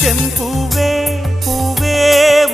செம்பூவே பூவே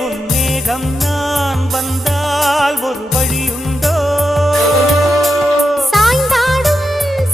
உன் மேகம் நான் வந்தால் ஒரு வழியுண்டோ? சாய்ந்தாடும்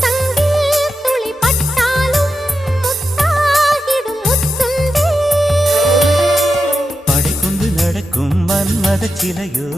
சங்கில் துளி பட்டாலும் முத்தாகிடும் முத்துண்டே படை கொண்டு நடக்கும் மன்மத சிலையோ?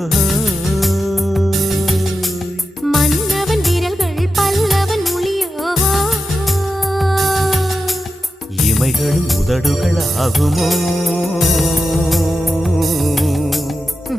இமைகளும் உதடுகள் ஆகுமோ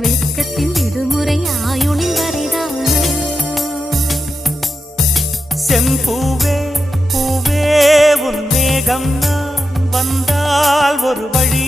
வெட்கத்தின் விடுமுறை ஆயுளின் வரைதானோ? செம்பூவே பூவே உன் மேகம் நான் வந்தால் ஒரு வழியுண்டோ